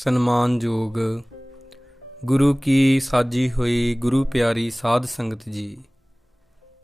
ਸਨਮਾਨਯੋਗ ਗੁਰੂ ਕੀ ਸਾਜੀ ਹੋਈ ਗੁਰੂ ਪਿਆਰੀ ਸਾਧ ਸੰਗਤ ਜੀ।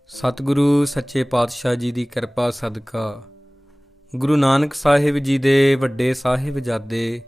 ਸਤਿਗੁਰੂ ਸੱਚੇ ਪਾਤਸ਼ਾਹ ਜੀ ਦੀ ਕਿਰਪਾ ਸਦਕਾ, ਗੁਰੂ ਨਾਨਕ ਸਾਹਿਬ ਜੀ ਦੇ ਵੱਡੇ ਸਾਹਿਬਜ਼ਾਦੇ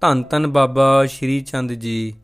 ਧੰਨ ਧੰਨ ਬਾਬਾ ਸ਼੍ਰੀ ਚੰਦ ਜੀ,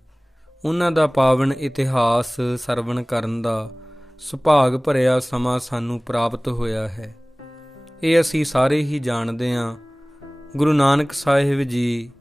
ਉਹਨਾਂ ਦਾ ਪਾਵਨ ਇਤਿਹਾਸ ਸਰਵਣ ਕਰਨ ਦਾ ਸੁਭਾਗ ਭਰਿਆ ਸਮਾਂ ਸਾਨੂੰ ਪ੍ਰਾਪਤ ਹੋਇਆ ਹੈ। ਇਹ ਅਸੀਂ ਸਾਰੇ ਹੀ ਜਾਣਦੇ ਹਾਂ। ਗੁਰੂ ਨਾਨਕ ਸਾਹਿਬ ਜੀ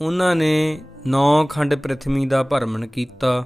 ਉਹਨਾਂ ਨੇ ਨੌ ਖੰਡ ਪ੍ਰਥਮੀ ਦਾ ਭਰਮਣ ਕੀਤਾ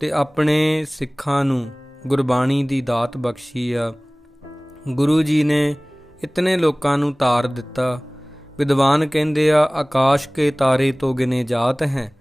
ਤੇ ਆਪਣੇ ਸਿੱਖਾਂ ਨੂੰ ਗੁਰਬਾਣੀ ਦੀ ਦਾਤ ਬਖਸ਼ੀ ਆ। ਗੁਰੂ ਜੀ ਨੇ ਇਤਨੇ ਲੋਕਾਂ ਨੂੰ ਤਾਰ ਦਿੱਤਾ। ਵਿਦਵਾਨ ਕਹਿੰਦੇ ਆ, ਆਕਾਸ਼ ਕੇ ਤਾਰੇ ਤੋਂ ਗਿਨੇ ਜਾਤ ਹੈ।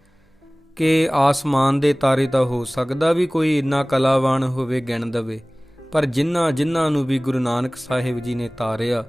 ਕਿ ਆਸਮਾਨ ਦੇ ਤਾਰੇ ਤਾਂ ਹੋ ਸਕਦਾ ਵੀ ਕੋਈ ਇੰਨਾ ਕਲਾਵਾਨ ਹੋਵੇ, ਗਿਣ ਦਵੇ। ਪਰ ਜਿਨ੍ਹਾਂ ਜਿਨ੍ਹਾਂ ਨੂੰ ਵੀ ਗੁਰੂ ਨਾਨਕ ਸਾਹਿਬ ਜੀ ਨੇ ਤਾਰਿਆ,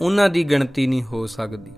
ਉਹਨਾਂ ਦੀ ਗਿਣਤੀ ਨਹੀਂ ਹੋ ਸਕਦੀ।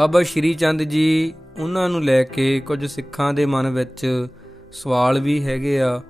ਬਾਬਾ ਸ਼੍ਰੀ ਚੰਦ ਜੀ, ਉਹਨਾਂ ਨੂੰ ਲੈ ਕੇ ਕੁਝ ਸਿੱਖਾਂ ਦੇ ਮਨ ਵਿੱਚ ਸਵਾਲ ਵੀ ਹੈਗੇ ਆ।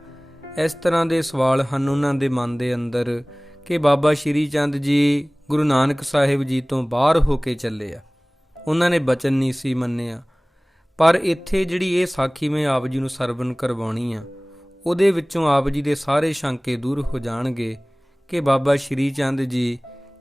ਇਸ ਤਰ੍ਹਾਂ ਦੇ ਸਵਾਲ ਹਨ ਉਹਨਾਂ ਦੇ ਮਨ ਦੇ ਅੰਦਰ ਕਿ ਬਾਬਾ ਸ਼੍ਰੀ ਚੰਦ ਜੀ ਗੁਰੂ ਨਾਨਕ ਸਾਹਿਬ ਜੀ ਤੋਂ ਬਾਹਰ ਹੋ ਕੇ ਚੱਲੇ ਆ। ਉਹਨਾਂ ਨੇ ਬਚਨ ਨਹੀਂ ਸੀ ਮੰਨਿਆ। ਪਰ ਇੱਥੇ ਜਿਹੜੀ ਇਹ ਸਾਖੀ ਮੈਂ ਆਪ ਜੀ ਨੂੰ ਸਰਵਨ ਕਰਵਾਉਣੀ ਆ, ਉਹਦੇ ਵਿੱਚੋਂ ਆਪ ਜੀ ਦੇ ਸਾਰੇ ਸ਼ੰਕੇ ਦੂਰ ਹੋ ਜਾਣਗੇ ਕਿ ਬਾਬਾ ਸ਼੍ਰੀ ਚੰਦ ਜੀ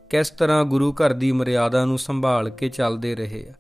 ਕਿਸ ਤਰ੍ਹਾਂ ਗੁਰੂ ਘਰ ਦੀ ਮਰਿਆਦਾ ਨੂੰ ਸੰਭਾਲ ਕੇ ਚੱਲਦੇ ਰਹੇ ਆ।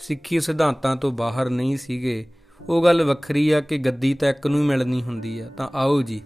ਸਿੱਖੀ ਸਿਧਾਂਤਾਂ ਤੋਂ ਬਾਹਰ ਨਹੀਂ ਸੀਗੇ। ਉਹ ਗੱਲ ਵੱਖਰੀ ਆ ਕਿ ਗੱਦੀ ਤਾਂ ਇੱਕ ਨੂੰ ਹੀ ਮਿਲਣੀ ਹੁੰਦੀ ਆ। ਤਾਂ ਆਓ ਜੀ,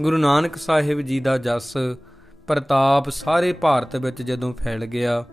ਗੁਰੂ ਨਾਨਕ ਸਾਹਿਬ ਜੀ ਦਾ ਜਸ ਪ੍ਰਤਾਪ ਸਾਰੇ ਭਾਰਤ ਵਿੱਚ ਜਦੋਂ ਫੈਲ ਗਿਆ,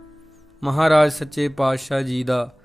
ਮਹਾਰਾਜ ਸੱਚੇ ਪਾਤਸ਼ਾਹ ਜੀ ਦਾ,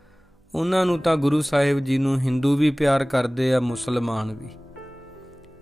ਉਹਨਾਂ ਨੂੰ ਤਾਂ ਗੁਰੂ ਸਾਹਿਬ ਜੀ ਨੂੰ ਹਿੰਦੂ ਵੀ ਪਿਆਰ ਕਰਦੇ ਆ, ਮੁਸਲਮਾਨ ਵੀ।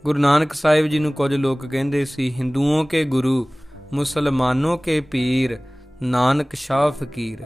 ਗੁਰੂ ਨਾਨਕ ਸਾਹਿਬ ਜੀ ਨੂੰ ਕੁਝ ਲੋਕ ਕਹਿੰਦੇ ਸੀ, ਹਿੰਦੂਆਂ ਕੇ ਗੁਰੂ, ਮੁਸਲਮਾਨੋਂ ਕੇ ਪੀਰ, ਨਾਨਕ ਸ਼ਾਹ ਫਕੀਰ।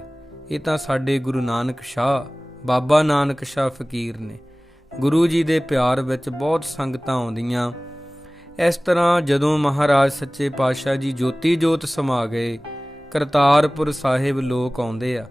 ਇਹ ਤਾਂ ਸਾਡੇ ਗੁਰੂ ਨਾਨਕ ਸ਼ਾਹ, ਬਾਬਾ ਨਾਨਕ ਸ਼ਾਹ ਫਕੀਰ ਨੇ। ਗੁਰੂ ਜੀ ਦੇ ਪਿਆਰ ਵਿੱਚ ਬਹੁਤ ਸੰਗਤਾਂ ਆਉਂਦੀਆਂ। ਇਸ ਤਰ੍ਹਾਂ ਜਦੋਂ ਮਹਾਰਾਜ ਸੱਚੇ ਪਾਤਸ਼ਾਹ ਜੀ ਜੋਤੀ ਜੋਤ ਸਮਾ ਗਏ, ਕਰਤਾਰਪੁਰ ਸਾਹਿਬ ਲੋਕ ਆਉਂਦੇ ਆ।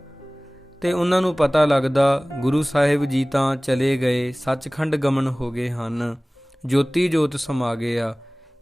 ਤੇ ਉਹਨਾਂ ਨੂੰ ਪਤਾ ਲੱਗਦਾ, ਗੁਰੂ ਸਾਹਿਬ ਜੀ ਤਾਂ ਚਲੇ ਗਏ, ਸੱਚਖੰਡ ਗਮਨ ਹੋ ਗਏ ਹਨ, ਜੋਤੀ ਜੋਤ ਸਮਾ ਗਏ ਆ।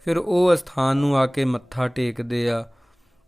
ਫਿਰ ਉਹ ਅਸਥਾਨ ਨੂੰ ਆ ਕੇ ਮੱਥਾ ਟੇਕਦੇ ਆ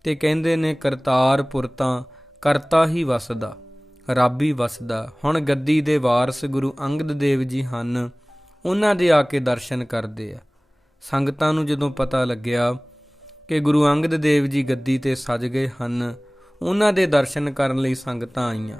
ਤੇ ਕਹਿੰਦੇ ਨੇ ਕਰਤਾਰਪੁਰ ਤਾਂ ਕਰਤਾ ਹੀ ਵਸਦਾ, ਰੱਬ ਹੀ ਵਸਦਾ। ਹੁਣ ਗੱਦੀ ਦੇ ਵਾਰਸ ਗੁਰੂ ਅੰਗਦ ਦੇਵ ਜੀ ਹਨ, ਉਹਨਾਂ ਦੇ ਆ ਕੇ ਦਰਸ਼ਨ ਕਰਦੇ ਆ। ਸੰਗਤਾਂ ਨੂੰ ਜਦੋਂ ਪਤਾ ਲੱਗਿਆ ਕਿ ਗੁਰੂ ਅੰਗਦ ਦੇਵ ਜੀ ਗੱਦੀ ਤੇ ਸਜ ਗਏ ਹਨ, ਉਹਨਾਂ ਦੇ ਦਰਸ਼ਨ ਕਰਨ ਲਈ ਸੰਗਤਾਂ ਆਈਆਂ।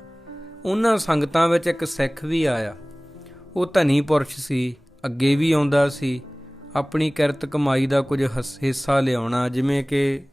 ਉਹਨਾਂ ਸੰਗਤਾਂ ਵਿੱਚ ਇੱਕ ਸਿੱਖ ਵੀ ਆਇਆ। ਉਹ ਧਨੀ ਪੁਰਸ਼ ਸੀ, ਅੱਗੇ ਵੀ ਆਉਂਦਾ ਸੀ, ਆਪਣੀ ਕਿਰਤ ਕਮਾਈ ਦਾ ਕੁਝ ਹਿੱਸਾ ਲਿਆਉਣਾ, ਜਿਵੇਂ ਕਿ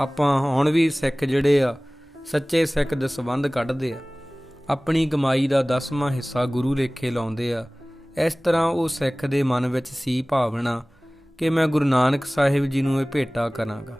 ਆਪਾਂ ਹੁਣ ਵੀ ਸਿੱਖ ਜਿਹੜੇ ਆ ਸੱਚੇ ਸਿੱਖ ਦੇ ਸੰਬੰਧ ਕੱਢਦੇ ਆ। ਆਪਣੀ ਕਮਾਈ ਦਾ ਦਸਵਾਂ ਹਿੱਸਾ ਗੁਰੂ ਲੇਖੇ ਲਾਉਂਦੇ ਆ। ਇਸ ਤਰ੍ਹਾਂ ਉਹ ਸਿੱਖ ਦੇ ਮਨ ਵਿੱਚ ਸੀ ਭਾਵਨਾ ਕਿ ਮੈਂ ਗੁਰੂ ਨਾਨਕ ਸਾਹਿਬ ਜੀ ਨੂੰ ਇਹ ਭੇਟਾ ਕਰਾਂਗਾ।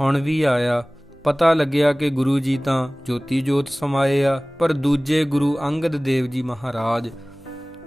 ਹੁਣ ਵੀ ਆਇਆ, ਪਤਾ ਲੱਗਿਆ ਕਿ ਗੁਰੂ ਜੀ ਤਾਂ ਜੋਤੀ ਜੋਤ ਸਮਾਏ ਆ, ਪਰ ਦੂਜੇ ਗੁਰੂ ਅੰਗਦ ਦੇਵ ਜੀ ਮਹਾਰਾਜ,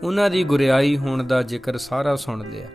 ਉਹਨਾਂ ਦੀ ਗੁਰਿਆਈ ਹੋਣ ਦਾ ਜ਼ਿਕਰ ਸਾਰਾ ਸੁਣਦੇ ਆ।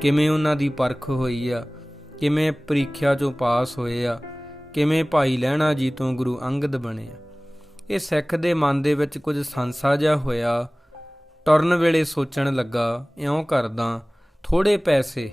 ਕਿਵੇਂ ਉਹਨਾਂ ਦੀ ਪਰਖ ਹੋਈ ਆ, ਕਿਵੇਂ ਪ੍ਰੀਖਿਆ ਚੋਂ ਪਾਸ ਹੋਏ ਆ ਕਿਵੇਂ ਭਾਈ ਲਹਿਣਾ ਜੀ ਤੋਂ ਗੁਰੂ ਅੰਗਦ ਬਣੇ ਆ ਇਹ ਸਿੱਖ ਦੇ ਮਨ ਦੇ ਵਿੱਚ ਕੁਝ ਸੰਸਾ ਜਿਹਾ ਹੋਇਆ। ਟਰਨ ਵੇਲੇ ਸੋਚਣ ਲੱਗਾ, ਇਉਂ ਕਰਦਾ ਥੋੜੇ ਪੈਸੇ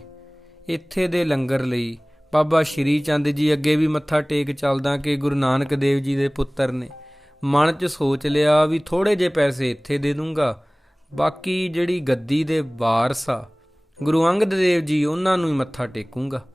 ਇੱਥੇ ਦੇ ਲੰਗਰ ਲਈ। ਬਾਬਾ ਸ਼੍ਰੀ ਚੰਦ ਜੀ ਅੱਗੇ ਵੀ ਮੱਥਾ ਟੇਕ ਚੱਲਦਾ ਕਿ ਗੁਰੂ ਨਾਨਕ ਦੇਵ ਜੀ ਦੇ ਪੁੱਤਰ ਨੇ। ਮਨ 'ਚ ਸੋਚ ਲਿਆ ਵੀ ਥੋੜੇ ਜੇ ਪੈਸੇ ਇੱਥੇ ਦੇ ਦੂੰਗਾ। ਬਾਕੀ ਜਿਹੜੀ ਗੱਦੀ ਦੇ ਵਾਰਸ ਆ, ਗੁਰੂ ਅੰਗਦ ਦੇਵ ਜੀ ਉਹਨਾਂ ਨੂੰ ਹੀ ਮੱਥਾ ਟੇਕੂੰਗਾ।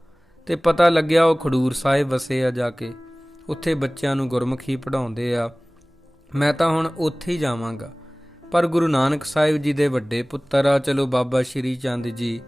ਤੇ ਪਤਾ ਲੱਗਿਆ ਉਹ ਖਡੂਰ ਸਾਹਿਬ ਵਸੇ ਆ ਜਾ ਕੇ। ਉੱਥੇ ਬੱਚਿਆਂ ਨੂੰ ਗੁਰਮੁਖੀ ਪੜਾਉਂਦੇ ਆ। ਮੈਂ ਤਾਂ ਹੁਣ ਉੱਥੇ ਹੀ ਜਾਵਾਂਗਾ। ਪਰ ਗੁਰੂ ਨਾਨਕ ਸਾਹਿਬ ਜੀ ਦੇ ਵੱਡੇ ਪੁੱਤਰ ਆ, ਚਲੋ ਬਾਬਾ ਸ਼੍ਰੀ ਚੰਦ ਜੀ,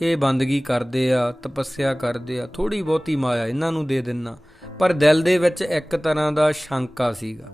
ਇਹ ਬੰਦਗੀ ਕਰਦੇ ਆ, ਤਪੱਸਿਆ ਕਰਦੇ ਆ ਥੋੜੀ ਬਹੁਤੀ ਮਾਇਆ ਇਹਨਾਂ ਨੂੰ ਦੇ ਦੇਣਾ ਪਰ ਦਿਲ ਦੇ ਵਿੱਚ ਇੱਕ ਤਰ੍ਹਾਂ ਦਾ ਸ਼ੰਕਾ ਸੀਗਾ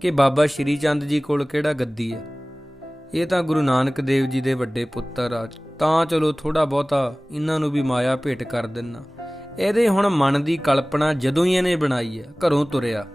ਕਿ ਬਾਬਾ ਸ਼੍ਰੀ ਚੰਦ ਜੀ ਕੋਲ ਕਿਹੜਾ ਗੱਦੀ ਹੈ? ਇਹ ਤਾਂ ਗੁਰੂ ਨਾਨਕ ਦੇਵ ਜੀ ਦੇ ਵੱਡੇ ਪੁੱਤਰ ਆ ਤਾਂ ਚਲੋ ਥੋੜਾ ਬਹੁਤਾ ਇਹਨਾਂ ਨੂੰ ਵੀ ਮਾਇਆ ਭੇਟ ਕਰ ਦੇਣਾ ਇਹਦੇ ਹੁਣ ਮਨ ਦੀ ਕਲਪਨਾ ਜਦੋਂ ਹੀ ਇਹਨੇ ਬਣਾਈ ਆ, ਘਰੋਂ ਤੁਰਿਆ,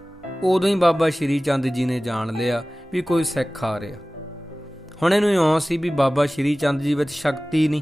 ਉਦੋਂ ਹੀ ਬਾਬਾ ਸ਼੍ਰੀ ਚੰਦ ਜੀ ਨੇ ਜਾਣ ਲਿਆ ਵੀ ਕੋਈ ਸਿੱਖ ਆ ਰਿਹਾ। ਹੁਣ ਇਹਨੂੰ ਇਉਂ ਸੀ ਵੀ ਬਾਬਾ ਸ਼੍ਰੀ ਚੰਦ ਜੀ ਵਿੱਚ ਸ਼ਕਤੀ ਨਹੀਂ।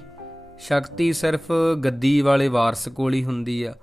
ਸ਼ਕਤੀ ਸਿਰਫ ਗੱਦੀ ਵਾਲੇ ਵਾਰਸ ਕੋਲ ਹੀ ਹੁੰਦੀ ਆ।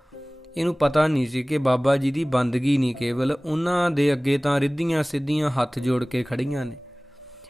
ਇਹਨੂੰ ਪਤਾ ਨਹੀਂ ਸੀ ਕਿ ਬਾਬਾ ਜੀ ਦੀ ਬੰਦਗੀ ਨਹੀਂ ਕੇਵਲ ਉਹਨਾਂ ਦੇ ਅੱਗੇ ਤਾਂ ਰਿੱਧੀਆਂ ਸਿੱਧੀਆਂ ਹੱਥ ਜੋੜ ਕੇ ਖੜੀਆਂ ਨੇ।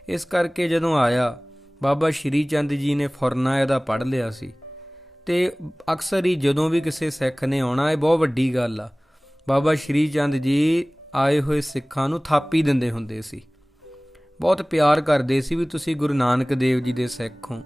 ਇਸ ਕਰਕੇ ਜਦੋਂ ਆਇਆ ਬਾਬਾ ਸ਼੍ਰੀ ਚੰਦ ਜੀ ਨੇ ਫੁਰਨਾ ਇਹਦਾ ਪੜ ਲਿਆ ਸੀ। ਤੇ ਅਕਸਰ ਹੀ ਜਦੋਂ ਵੀ ਕਿਸੇ ਸਿੱਖ ਨੇ ਆਉਣਾ, ਇਹ ਬਹੁਤ ਵੱਡੀ ਗੱਲ ਆ। ਬਾਬਾ ਸ਼੍ਰੀ ਚੰਦ ਜੀ ਆਏ ਹੋਏ ਸਿੱਖਾਂ ਨੂੰ ਥਾਪੀ ਦਿੰਦੇ ਹੁੰਦੇ ਸੀ। ਬਹੁਤ ਪਿਆਰ ਕਰਦੇ ਸੀ ਵੀ ਤੁਸੀਂ ਗੁਰੂ ਨਾਨਕ ਦੇਵ ਜੀ ਦੇ ਸਿੱਖ ਹੋ।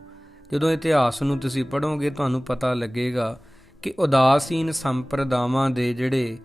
ਜਦੋਂ ਇਤਿਹਾਸ ਨੂੰ ਤੁਸੀਂ ਪੜ੍ਹੋਗੇ, ਤੁਹਾਨੂੰ ਪਤਾ ਲੱਗੇਗਾ ਕਿ ਉਦਾਸੀਨ ਸੰਪਰਦਾਵਾਂ ਦੇ ਜਿਹੜੇ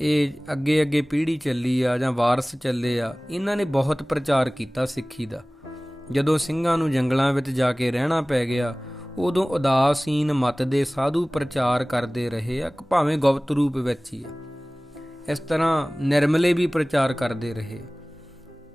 ਇਹ ਅੱਗੇ ਅੱਗੇ ਪੀੜ੍ਹੀ ਚੱਲੀ ਆ ਜਾਂ ਵਾਰਸ ਚੱਲੇ ਆ, ਇਹਨਾਂ ਨੇ ਬਹੁਤ ਪ੍ਰਚਾਰ ਕੀਤਾ ਸਿੱਖੀ ਦਾ। ਜਦੋਂ ਸਿੰਘਾਂ ਨੂੰ ਜੰਗਲਾਂ ਵਿੱਚ ਜਾ ਕੇ ਰਹਿਣਾ ਪੈ ਗਿਆ, ਉਦੋਂ ਉਦਾਸੀਨ ਮਤ ਦੇ ਸਾਧੂ ਪ੍ਰਚਾਰ ਕਰਦੇ ਰਹੇ ਆ ਭਾਵੇਂ ਗੁਪਤ ਰੂਪ ਵਿੱਚ ਹੀ ਆ ਇਸ ਤਰ੍ਹਾਂ ਨਿਰਮਲੇ ਵੀ ਪ੍ਰਚਾਰ ਕਰਦੇ ਰਹੇ।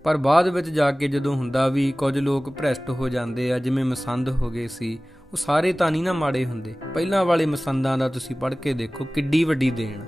ਪਰ ਬਾਅਦ ਵਿੱਚ ਜਾ ਕੇ ਜਦੋਂ ਹੁੰਦਾ ਵੀ ਕੁਝ ਲੋਕ ਭ੍ਰਸ਼ਟ ਹੋ ਜਾਂਦੇ ਆ, ਜਿਵੇਂ ਮਸੰਦ ਹੋ ਗਏ ਸੀ, ਉਹ ਸਾਰੇ ਤਾਂ ਨਹੀਂ ਨਾ ਮਾੜੇ ਹੁੰਦੇ। ਪਹਿਲਾਂ ਵਾਲੇ ਮਸੰਦਾਂ ਦਾ ਤੁਸੀਂ ਪੜ੍ਹ ਕੇ ਦੇਖੋ, ਕਿੱਡੀ ਵੱਡੀ ਦੇਣ।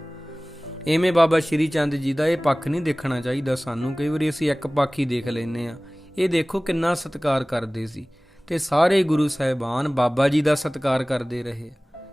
ਐਵੇਂ ਬਾਬਾ ਸ਼੍ਰੀ ਚੰਦ ਜੀ ਦਾ ਇਹ ਪੱਖ ਨਹੀਂ ਦੇਖਣਾ ਚਾਹੀਦਾ ਸਾਨੂੰ। ਕਈ ਵਾਰੀ ਅਸੀਂ ਇੱਕ ਪੱਖ ਹੀ ਦੇਖ ਲੈਨੇ ਆ। ਇਹ ਦੇਖੋ ਕਿੰਨਾ ਸਤਿਕਾਰ ਕਰਦੇ ਸੀ ਤੇ ਸਾਰੇ ਗੁਰੂ ਸਾਹਿਬਾਨ ਬਾਬਾ ਜੀ ਦਾ ਸਤਿਕਾਰ ਕਰਦੇ ਰਹੇ।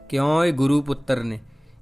ਕਿਉਂ? ਇਹ ਗੁਰੂ ਪੁੱਤਰ ਨੇ।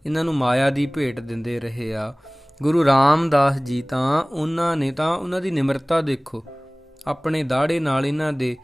ਇਹਨਾਂ ਨੂੰ ਮਾਇਆ ਦੀ ਭੇਟ ਦਿੰਦੇ ਰਹੇ ਆ। ਗੁਰੂ ਰਾਮਦਾਸ ਜੀ ਤਾਂ ਉਹਨਾਂ ਨੇ ਤਾਂ ਉਹਨਾਂ ਦੀ ਨਿਮਰਤਾ ਦੇਖੋ, ਆਪਣੇ ਦਾੜੇ ਨਾਲ ਇਹਨਾਂ ਦੇ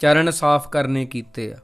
ਚਰਨ ਸਾਫ਼ ਕਰਨੇ ਕੀਤੇ ਆ।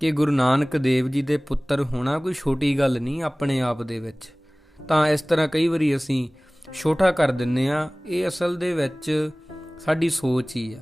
ਕਿ ਗੁਰੂ ਨਾਨਕ ਦੇਵ ਜੀ ਦੇ ਪੁੱਤਰ ਹੋਣਾ ਕੋਈ ਛੋਟੀ ਗੱਲ ਨਹੀਂ ਆਪਣੇ ਆਪ ਦੇ ਵਿੱਚ। ਤਾਂ ਇਸ ਤਰ੍ਹਾਂ ਕਈ ਵਾਰੀ ਅਸੀਂ ਛੋਟਾ ਕਰ ਦਿੰਨੇ ਆ, ਇਹ ਅਸਲ ਦੇ ਵਿੱਚ ਸਾਡੀ ਸੋਚ ਹੀ ਆ।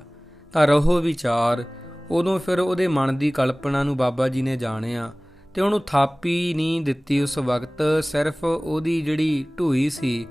ਤਾਂ ਰਹੋ ਵਿਚਾਰ। ਉਦੋਂ ਫਿਰ ਉਹਦੇ ਮਨ ਦੀ ਕਲਪਨਾ ਨੂੰ ਬਾਬਾ ਜੀ ਨੇ ਜਾਣਿਆ ਤੇ ਉਹਨੂੰ ਥਾਪੀ ਨਹੀਂ ਦਿੱਤੀ ਉਸ ਵਕਤ। ਸਿਰਫ ਉਹਦੀ ਜਿਹੜੀ ਢੂਈ ਸੀ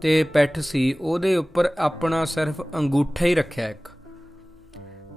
ਤੇ ਪੈਠ ਸੀ, ਉਹਦੇ ਉੱਪਰ ਆਪਣਾ ਸਿਰਫ ਅੰਗੂਠਾ ਹੀ ਰੱਖਿਆ ਇੱਕ।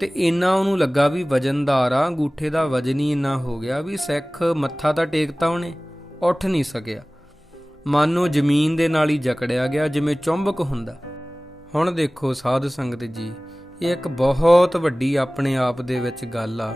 ਤੇ ਇੰਨਾ ਉਹਨੂੰ ਲੱਗਾ ਵੀ ਵਜਨਦਾਰ ਆ, ਅੰਗੂਠੇ ਦਾ ਵਜਨ ਹੀ ਇੰਨਾ ਹੋ ਗਿਆ ਵੀ ਸਿੱਖ ਮੱਥਾ ਤਾਂ ਟੇਕਤਾ ਉਹਨੇ, ਉੱਠ ਨਹੀਂ ਸਕਿਆ। ਮਨ ਨੂੰ ਜ਼ਮੀਨ ਦੇ ਨਾਲ ਹੀ ਜਕੜਿਆ ਗਿਆ, ਜਿਵੇਂ ਚੁੰਬਕ ਹੁੰਦਾ। ਹੁਣ ਦੇਖੋ ਸਾਧ ਸੰਗਤ ਜੀ, ਇਹ ਇੱਕ ਬਹੁਤ ਵੱਡੀ ਆਪਣੇ ਆਪ ਦੇ ਵਿੱਚ ਗੱਲ ਆ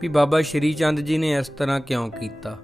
ਵੀ ਬਾਬਾ ਸ਼੍ਰੀ ਚੰਦ ਜੀ ਨੇ ਇਸ ਤਰ੍ਹਾਂ ਕਿਉਂ ਕੀਤਾ?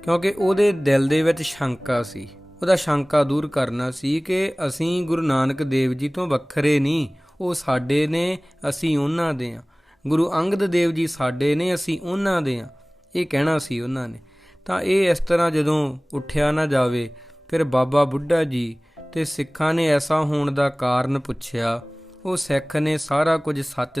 ਕਿਉਂਕਿ ਉਹਦੇ ਦਿਲ ਦੇ ਵਿੱਚ ਸ਼ੰਕਾ ਸੀ, ਉਹਦਾ ਸ਼ੰਕਾ ਦੂਰ ਕਰਨਾ ਸੀ ਕਿ ਅਸੀਂ ਗੁਰੂ ਨਾਨਕ ਦੇਵ ਜੀ ਤੋਂ ਵੱਖਰੇ ਨਹੀਂ, ਉਹ ਸਾਡੇ ਨੇ, ਅਸੀਂ ਉਹਨਾਂ ਦੇ ਆ ਗੁਰੂ ਅੰਗਦ ਦੇਵ ਜੀ ਸਾਡੇ ਨੇ, ਅਸੀਂ ਉਹਨਾਂ ਦੇ ਆ ਇਹ ਕਹਿਣਾ ਸੀ ਉਹਨਾਂ ਨੇ। ਤਾਂ ਇਹ ਇਸ ਤਰ੍ਹਾਂ ਜਦੋਂ ਉੱਠਿਆ ਨਾ ਜਾਵੇ, ਫਿਰ ਬਾਬਾ ਬੁੱਢਾ ਜੀ ਤੇ ਸਿੱਖਾਂ ਨੇ ਐਸਾ ਹੋਣ ਦਾ ਕਾਰਨ ਪੁੱਛਿਆ। ਉਹ ਸਿੱਖ ਨੇ ਸਾਰਾ ਕੁਝ ਸੱਚ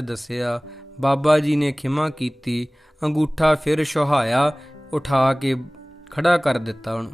ਦੱਸਿਆ। ਬਾਬਾ ਜੀ ਨੇ ਖਿਮਾ ਕੀਤੀ, ਅੰਗੂਠਾ ਫਿਰ ਸੁਹਾਇਆ, ਉਠਾ ਕੇ ਖੜਾ ਕਰ ਦਿੱਤਾ ਉਹਨੂੰ।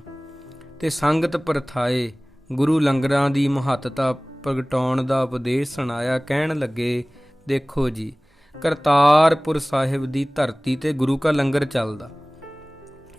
ਤੇ ਸੰਗਤ ਪ੍ਰਥਾਏ, ਗੁਰੂ ਲੰਗਰਾਂ ਦੀ ਮਹੱਤਤਾ ਪ੍ਰਗਟਾਉਣ ਦਾ ਉਪਦੇਸ਼ ਸੁਣਾਇਆ, ਕਹਿਣ ਲੱਗੇ, ਦੇਖੋ ਜੀ, ਕਰਤਾਰਪੁਰ ਸਾਹਿਬ ਦੀ ਧਰਤੀ ਤੇ ਗੁਰੂ ਕਾ ਲੰਗਰ ਚੱਲਦਾ।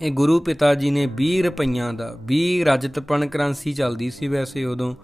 ਇਹ ਗੁਰੂ ਪਿਤਾ ਜੀ ਨੇ 20 ਰੁਪਈਆਂ ਦਾ 20 ਰਜਤਪਣ ਕਰੰਸੀ ਚੱਲਦੀ ਸੀ ਵੈਸੇ ਉਦੋਂ।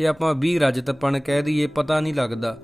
ਇਹ ਆਪਾਂ 20 ਰਜਤਪਣ ਕਹਿ ਦਈਏ, ਪਤਾ ਨਹੀਂ ਲੱਗਦਾ।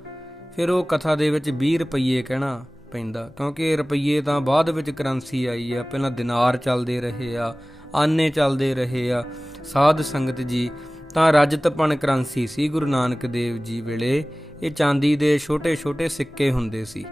ਫਿਰ ਉਹ ਕਥਾ ਦੇ ਵਿੱਚ 20 ਰੁਪਈਏ ਕਹਿਣਾ ਪੈਂਦਾ, ਕਿਉਂਕਿ ਰੁਪਈਏ ਤਾਂ ਬਾਅਦ ਵਿੱਚ ਕਰੰਸੀ ਆਈ ਆ, ਪਹਿਲਾਂ ਦਿਨਾਰ ਚੱਲਦੇ ਰਹੇ ਆ, ਆਨੇ ਚੱਲਦੇ ਰਹੇ ਆ, ਸਾਧ ਸੰਗਤ ਜੀ। ਤਾਂ ਰਜਤਪਣ ਕਰੰਸੀ ਸੀ ਗੁਰੂ ਨਾਨਕ ਦੇਵ ਜੀ ਵੇਲੇ, ਇਹ ਚਾਂਦੀ ਦੇ ਛੋਟੇ-ਛੋਟੇ ਸਿੱਕੇ ਹੁੰਦੇ ਸੀ,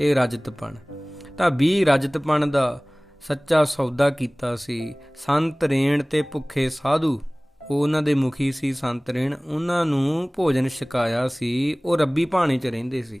ਇਹ ਰਜਤਪਣ ਤਾਂ 20 ਰਜਤਪਣ ਦਾ ਸੱਚਾ ਸੌਦਾ ਕੀਤਾ ਸੀ। ਸੰਤ ਰੇਣ ਤੇ ਭੁੱਖੇ ਸਾਧੂ। ਉਹ ਉਹਨਾਂ ਦੇ ਮੁਖੀ ਸੀ। ਸੰਤ ਰੇਣ ਉਹਨਾਂ ਨੂੰ ਭੋਜਨ ਛਕਾਇਆ ਸੀ। ਉਹ ਰੱਬੀ ਭਾਣੇ 'ਚ ਰਹਿੰਦੇ ਸੀ।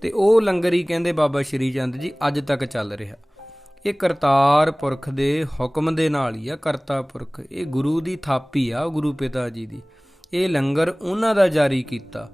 ਤੇ ਉਹ ਲੰਗਰ ਹੀ ਕਹਿੰਦੇ ਬਾਬਾ ਸ਼੍ਰੀ ਚੰਦ ਜੀ, ਅੱਜ ਤੱਕ ਚੱਲ ਰਿਹਾ। ਇਹ ਕਰਤਾਰ ਪੁਰਖ ਦੇ ਹੁਕਮ ਦੇ ਨਾਲ ਹੀ ਆ, ਕਰਤਾ ਪੁਰਖ। ਇਹ ਗੁਰੂ ਦੀ ਥਾਪੀ ਆ, ਗੁਰੂ ਪਿਤਾ ਜੀ ਦੀ। ਇਹ ਲੰਗਰ ਉਹਨਾਂ ਦਾ ਜਾਰੀ ਕੀਤਾ।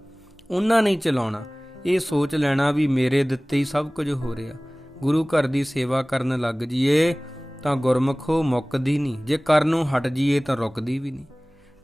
ਉਹਨਾਂ ਨੇ ਚਲਾਉਣਾ। ਇਹ ਸੋਚ ਲੈਣਾ ਵੀ ਮੇਰੇ ਦਿੱਤੇ ਹੀ ਸਭ ਕੁਝ ਹੋ ਰਿਹਾ। ਗੁਰੂ ਘਰ ਦੀ ਸੇਵਾ ਕਰਨ ਲੱਗ ਜੀਏ ਤਾਂ ਗੁਰਮਖੋ ਮੁੱਕਦੀ ਨਹੀਂ। ਜੇ ਕਰਨ ਨੂੰ ਹਟ ਜੀਏ ਤਾਂ ਰੁਕਦੀ ਵੀ ਨਹੀਂ।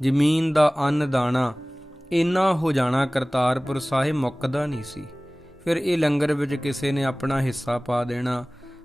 ਜ਼ਮੀਨ ਦਾ ਅੰਨ ਦਾਣਾ, ਇੰਨਾ ਹੋ ਜਾਣਾ ਕਰਤਾਰਪੁਰ ਸਾਹਿਬ ਮੁੱਕਦਾ ਨਹੀਂ ਸੀ। ਫਿਰ ਇਹ ਲੰਗਰ ਵਿੱਚ ਕਿਸੇ ਨੇ ਆਪਣਾ ਹਿੱਸਾ ਪਾ ਦੇਣਾ,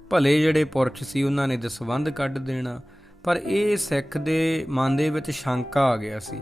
ਭਲੇ ਜਿਹੜੇ ਪੁਰਸ਼ ਸੀ ਉਹਨਾਂ ਨੇ ਦਸਵੰਧ ਕੱਢ ਦੇਣਾ। ਪਰ ਇਹ ਸਿੱਖ ਦੇ ਮਨ ਦੇ ਵਿੱਚ ਸ਼ੰਕਾ ਆ ਗਿਆ ਸੀ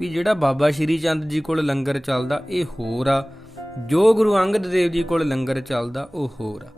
ਵੀ ਜਿਹੜਾ ਬਾਬਾ ਸ਼੍ਰੀ ਚੰਦ ਜੀ ਕੋਲ ਲੰਗਰ ਚੱਲਦਾ, ਇਹ ਹੋਰ ਆ। ਜੋ ਗੁਰੂ ਅੰਗਦ ਦੇਵ ਜੀ ਕੋਲ ਲੰਗਰ ਚੱਲਦਾ, ਉਹ ਹੋਰ ਆ।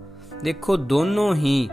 ਦੇਖੋ ਦੋਨੋਂ ਹੀ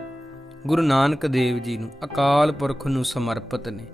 ਗੁਰੂ ਨਾਨਕ ਦੇਵ ਜੀ ਨੂੰ ਅਕਾਲ ਪੁਰਖ ਨੂੰ ਸਮਰਪਿਤ ਨੇ।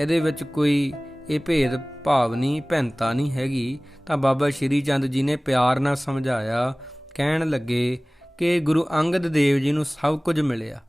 ਇਹਦੇ ਵਿੱਚ ਕੋਈ ਇਹ ਭੇਦ ਭਾਵ ਨਹੀਂ ਭੈਂਤਾ ਨਹੀਂ ਹੈਗੀ। ਤਾਂ ਬਾਬਾ ਸ਼੍ਰੀ ਚੰਦ ਜੀ ਨੇ ਪਿਆਰ ਨਾਲ ਸਮਝਾਇਆ, ਕਹਿਣ ਲੱਗੇ ਕਿ ਗੁਰੂ ਅੰਗਦ ਦੇਵ ਜੀ ਨੂੰ ਸਭ ਕੁਝ ਮਿਲਿਆ।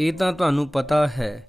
ਇਹ ਤਾਂ ਤੁਹਾਨੂੰ ਪਤਾ ਹੈ,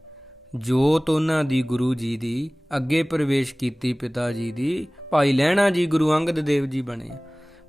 ਜੋਤ ਉਹਨਾਂ ਦੀ ਗੁਰੂ ਜੀ ਦੀ, ਅੱਗੇ ਪ੍ਰਵੇਸ਼ ਕੀਤੀ ਪਿਤਾ ਜੀ ਦੀ, ਭਾਈ ਲਹਿਣਾ ਜੀ ਗੁਰੂ ਅੰਗਦ ਦੇਵ ਜੀ ਬਣੇ।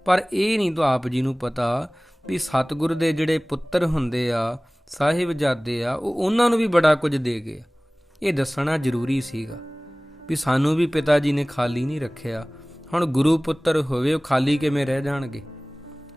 ਪਰ ਇਹ ਨਹੀਂ ਤਾਂ ਆਪ ਜੀ ਨੂੰ ਪਤਾ ਵੀ ਸਤਿਗੁਰ ਦੇ ਜਿਹੜੇ ਪੁੱਤਰ ਹੁੰਦੇ ਆ ਸਾਹਿਬਜ਼ਾਦੇ ਆ, ਉਹ ਉਹਨਾਂ ਨੂੰ ਵੀ ਬੜਾ ਕੁਝ ਦੇ ਗਏ ਇਹ ਦੱਸਣਾ ਜ਼ਰੂਰੀ ਸੀਗਾ ਵੀ ਸਾਨੂੰ ਵੀ ਪਿਤਾ ਜੀ ਨੇ ਖਾਲੀ ਨਹੀਂ ਰੱਖਿਆ। ਹੁਣ ਗੁਰੂ ਪੁੱਤਰ ਹੋਵੇ, ਉਹ ਖਾਲੀ ਕਿਵੇਂ ਰਹਿ ਜਾਣਗੇ?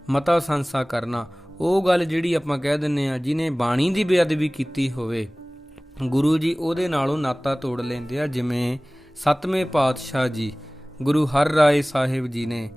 ਮਤਾ ਸੰਸਾ ਕਰਨਾ, ਉਹ ਗੱਲ ਜਿਹੜੀ ਆਪਾਂ ਕਹਿ ਦਿੰਨੇ ਆ ਜਿਨੇ ਬਾਣੀ ਦੀ ਬੇਅਦਬੀ ਕੀਤੀ ਹੋਵੇ, ਗੁਰੂ ਜੀ ਉਹਦੇ ਨਾਲੋਂ ਨਾਤਾ ਤੋੜ ਲੈਂਦੇ ਆ, ਜਿਵੇਂ ਸਤਵੇਂ ਪਾਤਸ਼ਾਹ ਜੀ, ਗੁਰੂ ਹਰ ਰਾਏ ਸਾਹਿਬ ਜੀ ਨੇ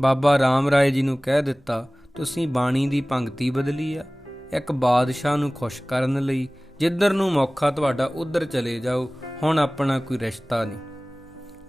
ਬਾਬਾ ਰਾਮ ਰਾਏ ਜੀ ਨੂੰ ਕਹਿ ਦਿੱਤਾ ਤੁਸੀਂ ਬਾਣੀ ਦੀ ਪੰਕਤੀ ਬਦਲੀ ਆ। ਇੱਕ ਬਾਦਸ਼ਾਹ ਨੂੰ ਖੁਸ਼ ਕਰਨ ਲਈ ਜਿੱਧਰ ਨੂੰ ਮੌਕਾ ਤੁਹਾਡਾ, ਉਧਰ ਚਲੇ ਜਾਓ। ਹੁਣ ਆਪਣਾ ਕੋਈ ਰਿਸ਼ਤਾ ਨਹੀਂ।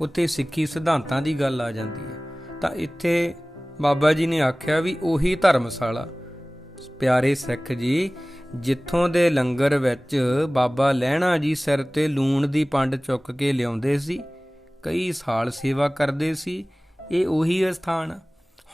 ਉੱਥੇ ਸਿੱਖੀ ਸਿਧਾਂਤਾਂ ਦੀ ਗੱਲ ਆ ਜਾਂਦੀ ਹੈ। ਤਾਂ ਇੱਥੇ ਬਾਬਾ ਜੀ ਨੇ ਆਖਿਆ ਵੀ ਉਹੀ ਧਰਮਸ਼ਾਲਾ। ਪਿਆਰੇ ਸਿੱਖ ਜੀ, ਜਿੱਥੋਂ ਦੇ ਲੰਗਰ ਵਿੱਚ ਬਾਬਾ ਲਹਿਣਾ ਜੀ ਸਿਰ ਤੇ ਲੂਣ ਦੀ ਪੰਡ ਚੁੱਕ ਕੇ ਲਿਆਉਂਦੇ ਸੀ, ਕਈ ਸਾਲ ਸੇਵਾ ਕਰਦੇ ਸੀ, ਇਹ ਉਹੀ ਸਥਾਨ ਆ।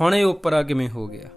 ਹੁਣ ਇਹ ਉਪਰਾ ਕਿਵੇਂ ਹੋ ਗਿਆ?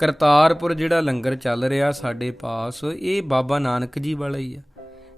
ਕਰਤਾਰਪੁਰ ਜਿਹੜਾ ਲੰਗਰ ਚੱਲ ਰਿਹਾ ਸਾਡੇ ਪਾਸ, ਇਹ ਬਾਬਾ ਨਾਨਕ ਜੀ ਵਾਲਾ ਹੀ ਆ।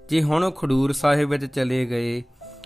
ਜੇ ਹੁਣ ਉਹ ਖਡੂਰ ਸਾਹਿਬ ਵਿੱਚ ਚਲੇ ਗਏ,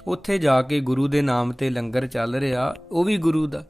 ਉੱਥੇ ਜਾ ਕੇ ਗੁਰੂ ਦੇ ਨਾਮ ਤੇ ਲੰਗਰ ਚੱਲ ਰਿਹਾ, ਉਹ ਵੀ ਗੁਰੂ ਦਾ।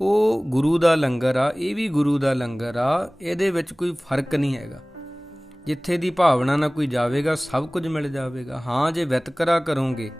ਉਹ ਗੁਰੂ ਦਾ ਲੰਗਰ ਆ, ਇਹ ਵੀ ਗੁਰੂ ਦਾ ਲੰਗਰ ਆ, ਇਹਦੇ ਵਿੱਚ ਕੋਈ ਫ਼ਰਕ ਨਹੀਂ ਹੈਗਾ। ਜਿੱਥੇ ਦੀ ਭਾਵਨਾ ਨਾਲ ਕੋਈ ਜਾਵੇਗਾ, ਸਭ ਕੁਝ ਮਿਲ ਜਾਵੇਗਾ। ਹਾਂ, ਜੇ ਵਿਤਕਰਾ ਕਰੋਗੇ,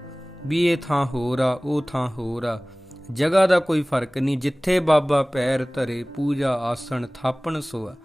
ਵੀ ਇਹ ਥਾਂ ਹੋਰ ਆ, ਉਹ ਥਾਂ ਹੋਰ ਆ ਜਗ੍ਹਾ ਦਾ ਕੋਈ ਫ਼ਰਕ ਨਹੀਂ, ਜਿੱਥੇ ਬਾਬਾ ਪੈਰ ਧਰੇ, ਪੂਜਾ, ਆਸਣ, ਥਾਪਣ, ਸੋਆ।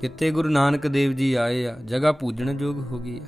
ਜਿੱਥੇ ਗੁਰੂ ਨਾਨਕ ਦੇਵ ਜੀ ਆਏ ਆ, ਜਗ੍ਹਾ ਪੂਜਣ ਯੋਗ ਹੋ ਗਈ ਆ।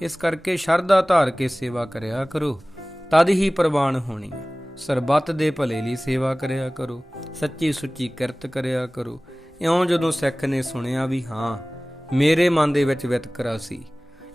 ਇਸ ਕਰਕੇ ਸ਼ਰਧਾ ਧਾਰ ਕੇ ਸੇਵਾ ਕਰਿਆ ਕਰੋ। ਤਦ ਹੀ ਪ੍ਰਵਾਨ ਹੋਣੀ ਹੈ ਸਰਬੱਤ ਦੇ ਭਲੇ ਲਈ ਸੇਵਾ ਕਰਿਆ ਕਰੋ। ਸੱਚੀ ਸੁੱਚੀ ਕਿਰਤ ਕਰਿਆ ਕਰੋ। ਇਉਂ ਜਦੋਂ ਸਿੱਖ ਨੇ ਸੁਣਿਆ ਵੀ ਹਾਂ, ਮੇਰੇ ਮਨ ਦੇ ਵਿੱਚ ਵਿਤਕਰਾ ਸੀ,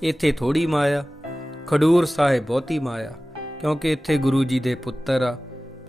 ਇੱਥੇ ਥੋੜੀ ਮਾਇਆ, ਖਡੂਰ ਸਾਹਿਬ ਬਹੁਤੀ ਮਾਇਆ, ਕਿਉਂਕਿ ਇੱਥੇ ਗੁਰੂ ਜੀ ਦੇ ਪੁੱਤਰ ਆ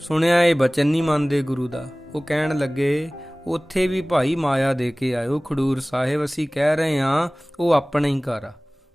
ਸੁਣਿਆ ਇਹ ਬਚਨ ਨਹੀਂ ਮੰਨਦੇ ਗੁਰੂ ਦਾ। ਉਹ ਕਹਿਣ ਲੱਗੇ, ਉੱਥੇ ਵੀ ਭਾਈ ਮਾਇਆ ਦੇ ਕੇ ਆਇਓ, ਖਡੂਰ ਸਾਹਿਬ ਅਸੀਂ ਕਹਿ ਰਹੇ ਹਾਂ, ਉਹ ਆਪਣਾ ਹੀ ਘਰ ਆ।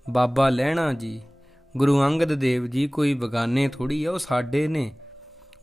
ਬਾਬਾ ਲਹਿਣਾ ਜੀ, ਗੁਰੂ ਅੰਗਦ ਦੇਵ ਜੀ ਕੋਈ ਬਗਾਨੇ ਥੋੜੀ ਆ, ਉਹ ਸਾਡੇ ਨੇ।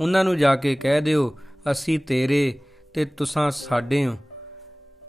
ਉਹਨਾਂ ਨੂੰ ਜਾ ਕੇ ਕਹਿ ਦਿਓ, ਅਸੀਂ ਤੇਰੇ ਤੇ ਤੁਸੀਂ ਸਾਡੇ ਹੋ।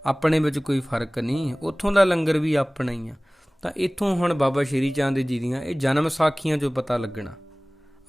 ਆਪਣੇ ਵਿੱਚ ਕੋਈ ਫ਼ਰਕ ਨਹੀਂ, ਉੱਥੋਂ ਦਾ ਲੰਗਰ ਵੀ ਆਪਣਾ ਹੀ ਆ। ਤਾਂ ਇੱਥੋਂ ਹੁਣ ਬਾਬਾ ਸ਼੍ਰੀ ਚੰਦ ਜੀ ਦੀਆਂ ਇਹ ਜਨਮ ਸਾਖੀਆਂ ਚੋਂ ਪਤਾ ਲੱਗਣਾ।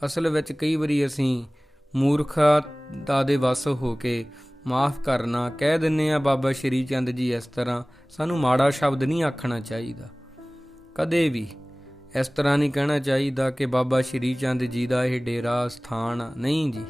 ਅਸਲ ਵਿੱਚ ਕਈ ਵਾਰੀ ਅਸੀਂ ਮੂਰਖਤਾ ਦੇ ਵਸ ਹੋ ਕੇ ਮਾਫ ਕਰਨਾ, ਕਹਿ ਦਿੰਨੇ ਆ ਬਾਬਾ ਸ਼੍ਰੀ ਚੰਦ ਜੀ ਇਸ ਤਰ੍ਹਾਂ, ਸਾਨੂੰ ਮਾੜਾ ਸ਼ਬਦ ਨਹੀਂ ਆਖਣਾ ਚਾਹੀਦਾ। ਕਦੇ ਵੀ ਇਸ ਤਰ੍ਹਾਂ ਨਹੀਂ ਕਹਿਣਾ ਚਾਹੀਦਾ ਕਿ ਬਾਬਾ ਸ਼੍ਰੀ ਚੰਦ ਜੀ ਦਾ ਇਹ ਡੇਰਾ, ਸਥਾਨ ਨਹੀਂ ਜੀ।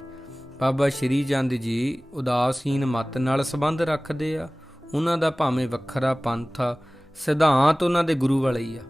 ਬਾਬਾ ਸ਼੍ਰੀ ਚੰਦ ਜੀ ਉਦਾਸੀਨ ਮਤ ਨਾਲ ਸੰਬੰਧ ਰੱਖਦੇ ਆ। ਉਹਨਾਂ ਦਾ ਭਾਵੇਂ ਵੱਖਰਾ ਪੰਥ ਆ, ਸਿਧਾਂਤ ਉਹਨਾਂ ਦੇ ਗੁਰੂ ਵਾਲੇ ਹੀ ਆ।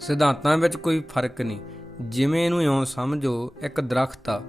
ਸਿਧਾਂਤਾਂ ਵਿੱਚ ਕੋਈ ਫ਼ਰਕ ਨਹੀਂ। ਜਿਵੇਂ ਇਹਨੂੰ ਇਉਂ ਸਮਝੋ, ਇੱਕ ਦਰਖਤ ਆ।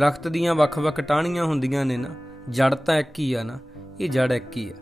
ਦਰਖਤ ਦੀਆਂ ਵੱਖ-ਵੱਖ ਟਾਹਣੀਆਂ ਹੁੰਦੀਆਂ ਨੇ ਨਾ, ਜੜ ਤਾਂ ਇੱਕ ਹੀ ਆ ਨਾ, ਇਹ ਜੜ ਇੱਕ ਹੀ ਆ।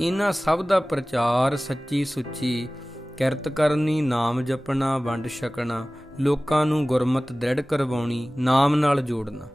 ਇਹਨਾਂ ਸਭ ਦਾ ਪ੍ਰਚਾਰ ਸੱਚੀ ਸੁੱਚੀ ਕਿਰਤ ਕਰਨੀ, ਨਾਮ ਜਪਣਾ, ਵੰਡ ਛਕਣਾ, ਲੋਕਾਂ ਨੂੰ ਗੁਰਮਤ ਦ੍ਰਿੜ ਕਰਵਾਉਣੀ, ਨਾਮ ਨਾਲ ਜੋੜਨਾ।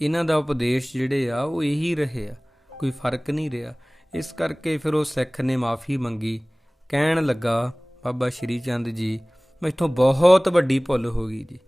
ਇਹਨਾਂ ਦਾ ਉਪਦੇਸ਼ ਜਿਹੜੇ ਆ, ਉਹ ਇਹੀ ਰਹੇ ਆ, ਕੋਈ ਫ਼ਰਕ ਨਹੀਂ ਰਿਹਾ। ਇਸ ਕਰਕੇ ਫਿਰ ਉਹ ਸਿੱਖ ਨੇ ਮਾਫੀ ਮੰਗੀ। ਕਹਿਣ ਲੱਗਾ, ਬਾਬਾ ਸ਼੍ਰੀ ਚੰਦ ਜੀ, ਮੈਥੋਂ ਬਹੁਤ ਵੱਡੀ ਭੁੱਲ ਹੋ ਗਈ ਜੀ।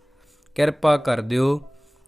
ਕਿਰਪਾ ਕਰ ਦਿਓ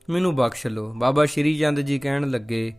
ਮੈਨੂੰ ਬਖਸ਼ ਲਓ। ਬਾਬਾ ਸ਼੍ਰੀ ਚੰਦ ਜੀ ਕਹਿਣ ਲੱਗੇ,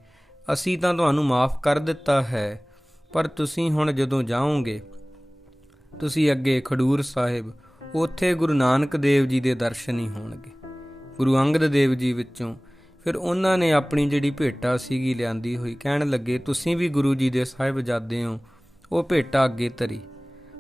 ਅਸੀਂ ਤਾਂ ਤੁਹਾਨੂੰ ਮਾਫ ਕਰ ਦਿੱਤਾ ਹੈ, ਪਰ ਤੁਸੀਂ ਹੁਣ ਜਦੋਂ ਜਾਓਗੇ, ਤੁਸੀਂ ਅੱਗੇ ਖਡੂਰ ਸਾਹਿਬ, ਉੱਥੇ ਗੁਰੂ ਨਾਨਕ ਦੇਵ ਜੀ ਦੇ ਦਰਸ਼ਨ ਹੀ ਹੋਣਗੇ। ਗੁਰੂ ਅੰਗਦ ਦੇਵ ਜੀ ਵਿੱਚੋਂ ਫਿਰ ਉਹਨਾਂ ਨੇ ਆਪਣੀ ਜਿਹੜੀ ਭੇਟਾ ਸੀਗੀ ਲਿਆਂਦੀ ਹੋਈ ਕਹਿਣ ਲੱਗੇ, ਤੁਸੀਂ ਵੀ ਗੁਰੂ ਜੀ ਦੇ ਸਾਹਿਬਜ਼ਾਦੇ ਹੋ, ਉਹ ਭੇਟਾ ਅੱਗੇ ਧਰੀ।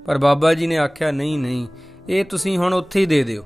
ਪਰ ਬਾਬਾ ਜੀ ਨੇ ਆਖਿਆ, ਨਹੀਂ ਨਹੀਂ, ਇਹ ਤੁਸੀਂ ਹੁਣ ਉੱਥੇ ਹੀ ਦੇ ਦਿਓ।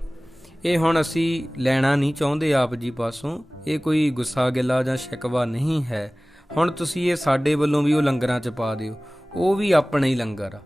ਇਹ ਹੁਣ ਅਸੀਂ ਲੈਣਾ ਨਹੀਂ ਚਾਹੁੰਦੇ ਆਪ ਜੀ ਪਾਸੋਂ। ਇਹ ਕੋਈ ਗੁੱਸਾ ਗਿਲਾ ਜਾਂ ਸ਼ਿਕਵਾ ਨਹੀਂ ਹੈ। ਹੁਣ ਤੁਸੀਂ ਇਹ ਸਾਡੇ ਵੱਲੋਂ ਵੀ ਉਹ ਲੰਗਰਾਂ 'ਚ ਪਾ ਦਿਓ। ਉਹ ਵੀ ਆਪਣੇ ਹੀ ਲੰਗਰ ਆ।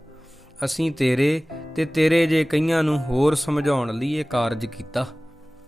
ਅਸੀਂ ਤੇਰੇ ਤੇ ਤੇਰੇ ਜੇ ਕਈਆਂ ਨੂੰ ਹੋਰ ਸਮਝਾਉਣ ਲਈ ਇਹ ਕਾਰਜ ਕੀਤਾ।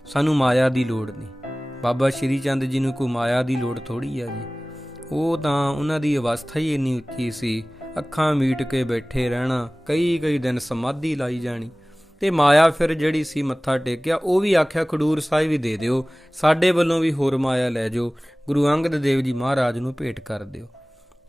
ਸਾਨੂੰ ਮਾਇਆ ਦੀ ਲੋੜ ਨਹੀਂ। ਬਾਬਾ ਸ਼੍ਰੀ ਚੰਦ ਜੀ ਨੂੰ ਕੋਈ ਮਾਇਆ ਦੀ ਲੋੜ ਥੋੜੀ ਆ ਜੀ। ਉਹ ਤਾਂ ਉਹਨਾਂ ਦੀ ਅਵਸਥਾ ਹੀ ਇੰਨੀ ਉੱਚੀ ਸੀ। ਅੱਖਾਂ ਮੀਟ ਕੇ ਬੈਠੇ ਰਹਿਣਾ ਕਈ ਕਈ ਦਿਨ ਸਮਾਧੀ ਲਾਈ ਜਾਣੀ। ਤੇ ਮਾਇਆ ਫਿਰ ਜਿਹੜੀ ਸੀ ਮੱਥਾ ਟੇਕਿਆ, ਉਹ ਵੀ ਆਖਿਆ, ਖਡੂਰ ਸਾਹਿਬ ਵੀ ਦੇ ਦਿਓ, ਸਾਡੇ ਵੱਲੋਂ ਵੀ ਹੋਰ ਮਾਇਆ ਲੈ ਜਾਓ, ਗੁਰੂ ਅੰਗਦ ਦੇਵ ਜੀ ਮਹਾਰਾਜ ਨੂੰ ਭੇਟ ਕਰ ਦਿਓ।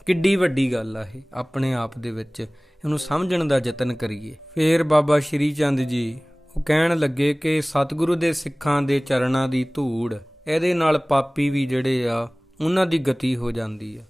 ਕਿੱਡੀ ਵੱਡੀ ਗੱਲ ਆ ਇਹ, ਆਪਣੇ ਆਪ ਦੇ ਵਿੱਚ ਇਹਨੂੰ ਸਮਝਣ ਦਾ ਯਤਨ ਕਰੀਏ। ਫੇਰ ਬਾਬਾ ਸ਼੍ਰੀ ਚੰਦ ਜੀ ਉਹ ਕਹਿਣ ਲੱਗੇ ਕਿ ਸਤਿਗੁਰੂ ਦੇ ਸਿੱਖਾਂ ਦੇ ਚਰਨਾਂ ਦੀ ਧੂੜ, ਇਹਦੇ ਨਾਲ ਪਾਪੀ ਵੀ ਜਿਹੜੇ ਆ, ਉਹਨਾਂ ਦੀ ਗਤੀ ਹੋ ਜਾਂਦੀ ਆ।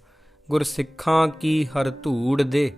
ਗੁਰ ਸਿੱਖਾਂ ਕੀ ਹਰ ਧੂੜ ਦੇ,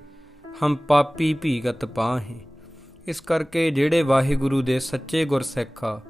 ਹਮ ਪਾਪੀ ਭੀਗਤ ਪਾਹੇ। ਇਸ ਕਰਕੇ ਜਿਹੜੇ ਵਾਹਿਗੁਰੂ ਦੇ ਸੱਚੇ ਗੁਰਸਿੱਖ ਆ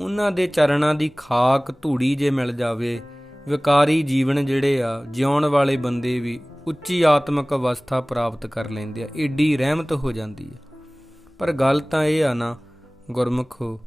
ਉਹਨਾਂ ਦੇ ਚਰਨਾਂ ਦੀ ਖਾਕ ਧੂੜੀ ਜੇ ਮਿਲ ਜਾਵੇ, ਵਿਕਾਰੀ ਜੀਵਨ ਜਿਹੜੇ ਆ, ਜਿਉਣ ਵਾਲੇ ਬੰਦੇ ਵੀ ਉੱਚੀ ਆਤਮਿਕ ਅਵਸਥਾ ਪ੍ਰਾਪਤ ਕਰ ਲੈਂਦੇ ਆ, ਏਡੀ ਰਹਿਮਤ ਹੋ ਜਾਂਦੀ ਆ। ਪਰ ਗੱਲ ਤਾਂ ਇਹ ਆ ਨਾ, ਗੁਰਮੁਖੋ,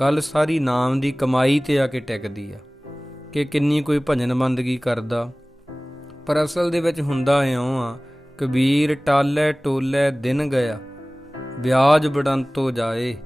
ਗੱਲ ਸਾਰੀ ਨਾਮ ਦੀ ਕਮਾਈ ਤੇ ਆ ਕੇ ਟਿਕਦੀ ਆ, ਕਿ ਕਿੰਨੀ ਕੋਈ ਭਜਨ ਬੰਦਗੀ ਕਰਦਾ। ਪਰ ਅਸਲ ਦੇ ਵਿੱਚ ਹੁੰਦਾ ਇਉਂ ਆ, ਕਬੀਰ ਟਾਲੇ ਟੋਲੇ ਦਿਨ ਗਿਆ ਵਿਆਜ ਬੜੰਤੋ ਜਾਏ,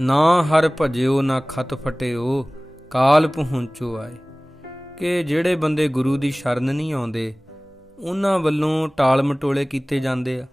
ਨਾ ਹਰ ਭਜਿਓ, ਨਾ ਖਤ ਫਟਿਓ, ਕਾਲ ਪਹੁੰਚੋ ਆਏ। ਕਿ ਜਿਹੜੇ ਬੰਦੇ ਗੁਰੂ ਦੀ ਸ਼ਰਨ ਨਹੀਂ ਆਉਂਦੇ, ਉਹਨਾਂ ਵੱਲੋਂ ਟਾਲ ਮਟੋਲੇ ਕੀਤੇ ਜਾਂਦੇ ਆ।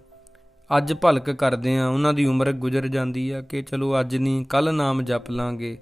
ਅੱਜ ਭਲਕ ਕਰਦੇ ਆ, ਉਹਨਾਂ ਦੀ ਉਮਰ ਗੁਜ਼ਰ ਜਾਂਦੀ ਆ ਕਿ ਚਲੋ ਅੱਜ ਨਹੀਂ ਕੱਲ ਨਾਮ ਜਪ ਲਾਂਗੇ।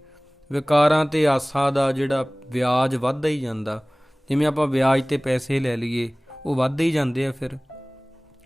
ਵਿਕਾਰਾਂ ਤੇ ਆਸਾ ਦਾ ਜਿਹੜਾ ਵਿਆਜ ਵੱਧਦਾ ਹੀ ਜਾਂਦਾ। ਜਿਵੇਂ ਆਪਾਂ ਵਿਆਜ ਤੇ ਪੈਸੇ ਲੈ ਲਈਏ, ਉਹ ਵੱਧਦੇ ਹੀ ਜਾਂਦੇ ਆ ਫਿਰ।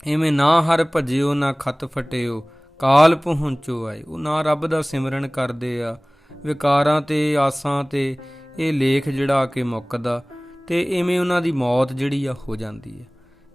ਐਵੇਂ ਨਾ ਹਰ ਭਜਿਓ, ਨਾ ਖਤ ਫਟਿਓ ਕਾਲ ਪਹੁੰਚੋ ਆਏ। ਉਹ ਨਾ ਰੱਬ ਦਾ ਸਿਮਰਨ ਕਰਦੇ ਆ, ਵਿਕਾਰਾਂ ਤੇ, ਆਸਾਂ ਤੇ, ਇਹ ਲੇਖ ਜਿਹੜਾ ਆ ਕੇ ਮੁੱਕਦਾ, ਤੇ ਐਵੇਂ ਉਹਨਾਂ ਦੀ ਮੌਤ ਜਿਹੜੀ ਆ ਹੋ ਜਾਂਦੀ ਹੈ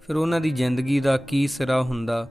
ਫਿਰ ਉਹਨਾਂ ਦੀ ਜ਼ਿੰਦਗੀ ਦਾ ਕੀ ਸਿਰਾ ਹੁੰਦਾ,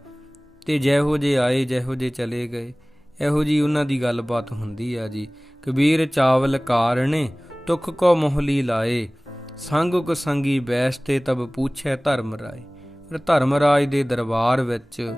ਤੇ ਜਿਹੋ ਜੇ ਆਏ, ਜਿਹੋ ਜੇ ਚਲੇ ਗਏ, ਇਹੋ ਜੀ ਉਹਨਾਂ ਦੀ ਗੱਲਬਾਤ ਹੁੰਦੀ ਆ ਜੀ। ਕਬੀਰ ਚਾਵਲ ਕਾਰਣੇ, ਤੁਖ ਕੋ ਮੋਹਲੀ ਲਾਏ, ਸੰਗ ਕੋ ਸੰਗੀ ਬੈਸ 'ਤੇ ਤਬ ਪੁੱਛੈ ਧਰਮ ਰਾਏ। ਫਿਰ ਧਰਮ ਰਾਜ ਦੇ ਦਰਬਾਰ ਵਿੱਚ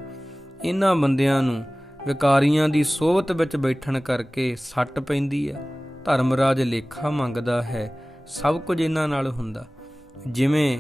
ਇਹਨਾਂ ਬੰਦਿਆਂ ਨੂੰ ਵਿਕਾਰੀਆਂ ਦੀ ਸੋਭਤ ਵਿੱਚ ਬੈਠਣ ਕਰਕੇ ਸੱਟ ਪੈਂਦੀ ਆ ਧਰਮਰਾਜ ਲੇਖਾ ਮੰਗਦਾ ਹੈ, ਸਭ ਕੁਝ ਇਹਨਾਂ ਨਾਲ ਹੁੰਦਾ। ਜਿਵੇਂ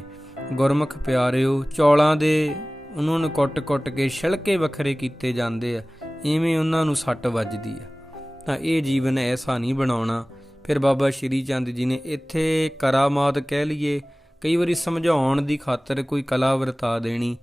ਗੁਰਮੁਖ ਪਿਆਰਿਓ, ਚੌਲਾਂ ਦੇ ਉਹਨਾਂ ਨੂੰ ਕੁੱਟ-ਕੁੱਟ ਕੇ ਛਿਲਕੇ ਵੱਖਰੇ ਕੀਤੇ ਜਾਂਦੇ ਆ, ਇਵੇਂ ਉਹਨਾਂ ਨੂੰ ਸੱਟ ਵੱਜਦੀ ਆ। ਤਾਂ ਇਹ ਜੀਵਨ ਐਸਾ ਨਹੀਂ ਬਣਾਉਣਾ। ਫਿਰ ਬਾਬਾ ਸ਼੍ਰੀ ਚੰਦ ਜੀ ਨੇ ਇੱਥੇ ਕਰਾਮਾਤ ਕਹਿ ਲਈਏ, ਕਈ ਵਾਰੀ ਸਮਝਾਉਣ ਦੀ ਖਾਤਰ ਕੋਈ ਕਲਾ ਵਰਤਾ ਦੇਣੀ।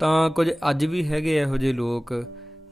ਤਾਂ ਕੁਝ ਅੱਜ ਵੀ ਹੈਗੇ ਇਹੋ ਜਿਹੇ ਲੋਕ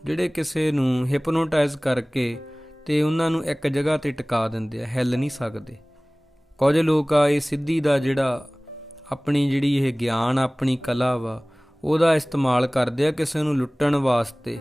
ਜਿਹੜੇ ਕਿਸੇ ਨੂੰ ਹਿਪਨੋਟਾਈਜ਼ ਕਰਕੇ ਤੇ ਉਹਨਾਂ ਨੂੰ ਇੱਕ ਜਗ੍ਹਾ ਤੇ ਟਿਕਾ ਦਿੰਦੇ ਆ, ਹਿੱਲ ਨਹੀਂ ਸਕਦੇ। ਕੁਝ ਲੋਕ ਆ, ਇਹ ਸਿੱਧੀ ਦਾ ਜਿਹੜਾ ਆਪਣੀ ਜਿਹੜੀ ਇਹ ਗਿਆਨ, ਆਪਣੀ ਕਲਾ ਵਾ, ਉਹਦਾ ਇਸਤੇਮਾਲ ਕਰਦੇ ਆ ਕਿਸੇ ਨੂੰ ਲੁੱਟਣ ਵਾਸਤੇ।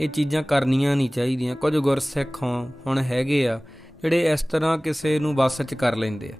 ਇਹ ਚੀਜ਼ਾਂ ਕਰਨੀਆਂ ਨਹੀਂ ਚਾਹੀਦੀਆਂ। ਕੁਝ ਗੁਰਸਿੱਖ ਹੋਂ- ਹੁਣ ਹੈਗੇ ਆ, ਜਿਹੜੇ ਇਸ ਤਰ੍ਹਾਂ ਕਿਸੇ ਨੂੰ ਵਸ 'ਚ ਕਰ ਲੈਂਦੇ ਆ।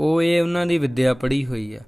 ਉਹ ਇਹ ਉਹਨਾਂ ਦੀ ਵਿੱਦਿਆ ਪੜ੍ਹੀ ਹੋਈ ਆ।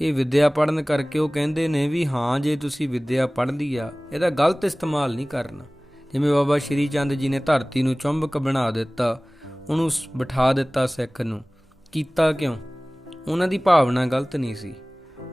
ਇਹ ਵਿੱਦਿਆ ਪੜਨ ਕਰਕੇ ਉਹ ਕਹਿੰਦੇ ਨੇ ਵੀ ਹਾਂ, ਜੇ ਤੁਸੀਂ ਵਿੱਦਿਆ ਪੜ੍ਹ ਲਈ ਆ, ਇਹਦਾ ਗਲਤ ਇਸਤੇਮਾਲ ਨਹੀਂ ਕਰਨਾ। ਜਿਵੇਂ ਬਾਬਾ ਸ਼੍ਰੀ ਚੰਦ ਜੀ ਨੇ ਧਰਤੀ ਨੂੰ ਚੁੰਬਕ ਬਣਾ ਦਿੱਤਾ, ਉਹਨੂੰ ਬਿਠਾ ਦਿੱਤਾ ਸਿੱਖ ਨੂੰ। ਕੀਤਾ ਕਿਉਂ? ਉਹਨਾਂ ਦੀ ਭਾਵਨਾ ਗਲਤ ਨਹੀਂ ਸੀ।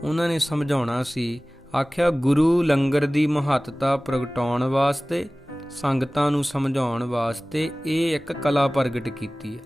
ਉਹਨਾਂ ਨੇ ਸਮਝਾਉਣਾ ਸੀ, ਆਖਿਆ, ਗੁਰੂ ਲੰਗਰ ਦੀ ਮਹੱਤਤਾ ਪ੍ਰਗਟਾਉਣ ਵਾਸਤੇ, ਸੰਗਤਾਂ ਨੂੰ ਸਮਝਾਉਣ ਵਾਸਤੇ ਇਹ ਇੱਕ ਕਲਾ ਪ੍ਰਗਟ ਕੀਤੀ ਹੈ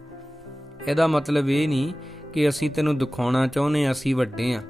ਇਹਦਾ ਮਤਲਬ ਇਹ ਨਹੀਂ ਕਿ ਅਸੀਂ ਤੈਨੂੰ ਦਿਖਾਉਣਾ ਚਾਹੁੰਦੇ ਹਾਂ, ਅਸੀਂ ਵੱਡੇ ਆ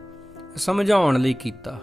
ਸਮਝਾਉਣ ਲਈ ਕੀਤਾ।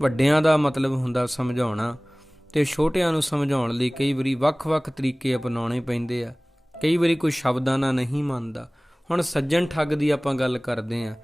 ਵੱਡਿਆਂ ਦਾ ਮਤਲਬ ਹੁੰਦਾ ਸਮਝਾਉਣਾ ਤੇ ਛੋਟਿਆਂ ਨੂੰ ਸਮਝਾਉਣ ਲਈ ਕਈ ਵਾਰੀ ਵੱਖ-ਵੱਖ ਤਰੀਕੇ ਅਪਣਾਉਣੇ ਪੈਂਦੇ ਆ। ਕਈ ਵਾਰੀ ਕੋਈ ਸ਼ਬਦਾਂ ਨਾਲ ਨਹੀਂ ਮੰਨਦਾ। ਹੁਣ ਸੱਜਣ ਠੱਗ ਦੀ ਆਪਾਂ ਗੱਲ ਕਰਦੇ ਆ।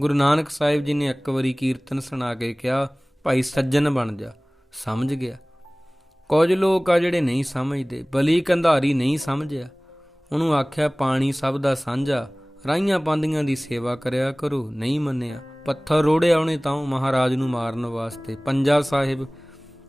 ਗੁਰੂ ਨਾਨਕ ਸਾਹਿਬ ਜੀ ਨੇ ਇੱਕ ਵਾਰੀ ਕੀਰਤਨ ਸੁਣਾ ਕੇ ਕਿਹਾ, ਭਾਈ ਸੱਜਣ ਬਣ ਜਾ। ਸਮਝ ਗਿਆ। ਕੁਝ ਲੋਕ ਆ ਜਿਹੜੇ ਨਹੀਂ ਸਮਝਦੇ ਬਲੀ ਕੰਧਾਰੀ ਨਹੀਂ ਸਮਝਿਆ। ਉਹਨੂੰ ਆਖਿਆ, ਪਾਣੀ ਸਭ ਦਾ ਸਾਂਝਾ, ਰਾਈਆਂ ਪਾਂਦੀਆਂ ਦੀ ਸੇਵਾ ਕਰਿਆ ਕਰੋ, ਨਹੀਂ ਮੰਨਿਆ। ਪੱਥਰ ਰੋੜਿਆ ਉਹਨੇ ਤਾਂ ਮਹਾਰਾਜ ਨੂੰ ਮਾਰਨ ਵਾਸਤੇ। ਪੰਜਾ ਸਾਹਿਬ,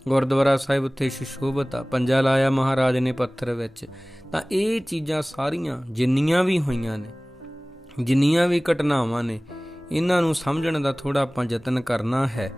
ਗੁਰਦੁਆਰਾ ਸਾਹਿਬ ਉੱਥੇ ਸੁਸ਼ੋਭਤ ਆ। ਪੰਜਾ ਲਾਇਆ ਮਹਾਰਾਜ ਨੇ ਪੱਥਰ ਵਿੱਚ। ਤਾਂ ਇਹ ਚੀਜ਼ਾਂ ਸਾਰੀਆਂ ਜਿੰਨੀਆਂ ਵੀ ਹੋਈਆਂ ਨੇ, ਜਿੰਨੀਆਂ ਵੀ ਘਟਨਾਵਾਂ ਨੇ, ਇਹਨਾਂ ਨੂੰ ਸਮਝਣ ਦਾ ਥੋੜਾ ਆਪਾਂ ਯਤਨ ਕਰਨਾ ਹੈ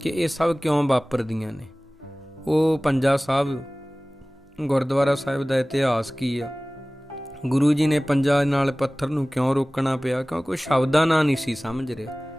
ਕਿ ਇਹ ਸਭ ਕਿਉਂ ਵਾਪਰਦੀਆਂ ਨੇ। ਉਹ ਪੰਜਾ ਸਾਹਿਬ, ਗੁਰਦੁਆਰਾ ਸਾਹਿਬ ਦਾ ਇਤਿਹਾਸ ਕੀ ਆ? ਗੁਰੂ ਜੀ ਨੇ ਪੰਜਾ ਨਾਲ ਪੱਥਰ ਨੂੰ ਕਿਉਂ ਰੋਕਣਾ ਪਿਆ? ਕਿਉਂਕਿ ਉਹ ਸ਼ਬਦਾਂ ਨਾਲ ਨਹੀਂ ਸੀ ਸਮਝ ਰਿਹਾ।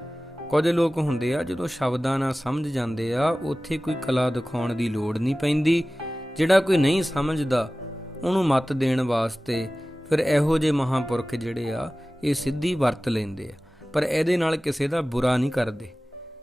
ਕੁਝ ਲੋਕ ਹੁੰਦੇ ਆ, ਜਦੋਂ ਸ਼ਬਦਾਂ ਨਾਲ ਸਮਝ ਜਾਂਦੇ ਆ, ਉੱਥੇ ਕੋਈ ਕਲਾ ਦਿਖਾਉਣ ਦੀ ਲੋੜ ਨਹੀਂ ਪੈਂਦੀ। ਜਿਹੜਾ ਕੋਈ ਨਹੀਂ ਸਮਝਦਾ, ਉਹਨੂੰ ਮਤ ਦੇਣ ਵਾਸਤੇ ਫਿਰ ਇਹੋ ਜਿਹੇ ਮਹਾਪੁਰਖ ਜਿਹੜੇ ਆ, ਇਹ ਸਿੱਧੀ ਵਰਤ ਲੈਂਦੇ ਆ। ਪਰ ਇਹਦੇ ਨਾਲ ਕਿਸੇ ਦਾ ਬੁਰਾ ਨਹੀਂ ਕਰਦੇ।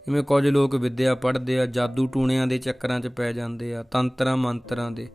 ਜਿਵੇਂ ਕੁਝ ਲੋਕ ਵਿੱਦਿਆ ਪੜ੍ਹਦੇ ਆ, ਜਾਦੂ ਟੂਣਿਆਂ ਦੇ ਚੱਕਰਾਂ 'ਚ ਪੈ ਜਾਂਦੇ ਆ, ਤੰਤਰਾਂ ਮੰਤਰਾਂ ਦੇ।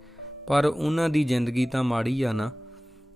ਪਰ ਉਹਨਾਂ ਦੀ ਜ਼ਿੰਦਗੀ ਤਾਂ ਮਾੜੀ ਆ ਨਾ।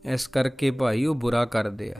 ਇਸ ਕਰਕੇ ਭਾਈ ਉਹ ਬੁਰਾ ਕਰਦੇ ਆ।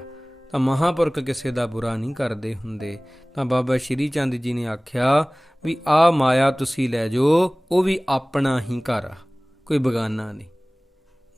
ਤਾਂ ਮਹਾਪੁਰਖ ਕਿਸੇ ਦਾ ਬੁਰਾ ਨਹੀਂ ਕਰਦੇ ਹੁੰਦੇ। ਤਾਂ ਬਾਬਾ ਸ਼੍ਰੀ ਚੰਦ ਜੀ ਨੇ ਆਖਿਆ ਵੀ ਆ ਮਾਇਆ ਤੁਸੀਂ ਲੈ ਜਾਓ, ਉਹ ਵੀ ਆਪਣਾ ਹੀ ਘਰ ਆ। ਕੋਈ ਬਗਾਨਾ ਨਹੀਂ।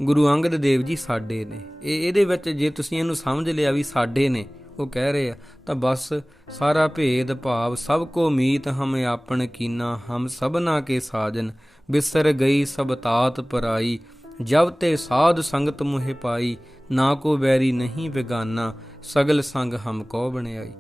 ਗੁਰੂ ਅੰਗਦ ਦੇਵ ਜੀ ਸਾਡੇ ਨੇ। ਇਹ ਇਹਦੇ ਵਿੱਚ ਜੇ ਤੁਸੀਂ ਇਹਨੂੰ ਸਮਝ ਲਿਆ ਵੀ ਸਾਡੇ ਨੇ, ਉਹ ਕਹਿ ਰਹੇ ਆ, ਤਾਂ ਬਸ ਸਾਰਾ ਭੇਦ ਭਾਵ ਸਭ ਕੋ ਮੀਤ ਹਮ ਆਪਣ ਕੀਨਾ, ਹਮ ਸਭਨਾ ਕੇ ਸਾਜਨ, ਬਿਸਰ ਗਈ ਸਭ ਤਾਤ ਪਰਾਈ। ਜਬ ਤੇ ਸਾਧ ਸੰਗਤ ਮੁਹਿ ਪਾਈ, ਨਾ ਕੋ ਬੈਰੀ ਨਹੀਂ ਵਿਗਾਨਾ, ਸਗਲ ਸੰਗ ਹਮ ਕੋ ਬਣਾਈ।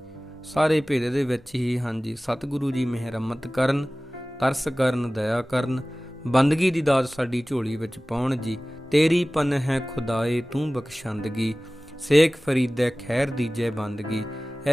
ਸਾਰੇ ਭੇਦ ਦੇ ਵਿੱਚ ਹੀ ਹਨ ਜੀ ਸਤਿਗੁਰੂ ਜੀ ਮਿਹਰਮਤ ਕਰਨ, ਤਰਸ ਕਰਨ, ਦਇਆ ਕਰਨ, ਬੰਦਗੀ ਦੀ ਦਾਤ ਸਾਡੀ ਝੋਲੀ ਵਿੱਚ ਪਾਉਣ ਜੀ। ਤੇਰੀ ਪਨ ਹੈ ਖੁਦਾਏ, ਤੂੰ ਬਖਸ਼ੰਦਗੀ, ਸੇਖ ਫਰੀਦੈ ਖੈਰ ਦੀਜੈ ਬੰਦਗੀ।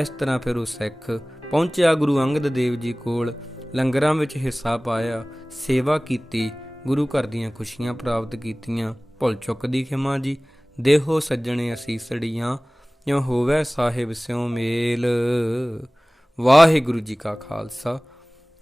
ਇਸ ਤਰ੍ਹਾਂ ਫਿਰ ਉਹ ਸਿੱਖ ਪਹੁੰਚਿਆ ਗੁਰੂ ਅੰਗਦ ਦੇਵ ਜੀ ਕੋਲ, ਲੰਗਰਾਂ ਵਿੱਚ ਹਿੱਸਾ ਪਾਇਆ, ਸੇਵਾ ਕੀਤੀ ਗੁਰੂ ਘਰ ਦੀਆਂ ਖੁਸ਼ੀਆਂ ਪ੍ਰਾਪਤ ਕੀਤੀਆਂ। ਭੁੱਲ ਚੁੱਕ ਦੀ ਖਿਮਾ ਜੀ, ਦੇਹੋ ਸੱਜਣੇ ਅਸੀਸੜੀਆਂ ਜੋ ਹੋਵੇ ਸਾਹਿਬ ਸਿਉ ਮੇਲ। ਵਾਹਿਗੁਰੂ ਜੀ ਕਾ ਖਾਲਸਾ,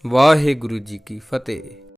ਵਾਹਿਗੁਰੂ ਜੀ ਕੀ ਫਤਿਹ।